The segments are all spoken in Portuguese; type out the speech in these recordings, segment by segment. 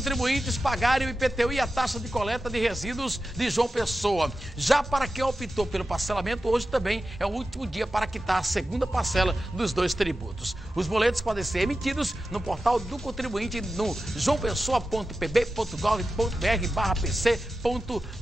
contribuintes pagarem o IPTU e a taxa de coleta de resíduos de João Pessoa. Já para quem optou pelo parcelamento, hoje também é o último dia para quitar a segunda parcela dos dois tributos. Os boletos podem ser emitidos no portal do contribuinte no joaopessoa.pb.gov.br barra pc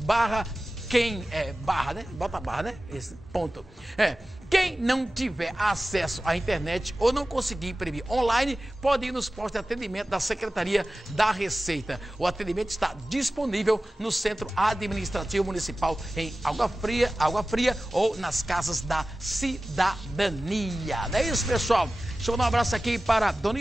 barra quem é barra, né? Bota barra, né? Esse ponto. É. Quem não tiver acesso à internet ou não conseguir imprimir online, pode ir nos postos de atendimento da Secretaria da Receita. O atendimento está disponível no Centro Administrativo Municipal em Água Fria, Água Fria ou nas casas da cidadania. Não é isso, pessoal? Deixa eu mandar um abraço aqui para Dona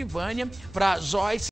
Ivânia, para Joyce.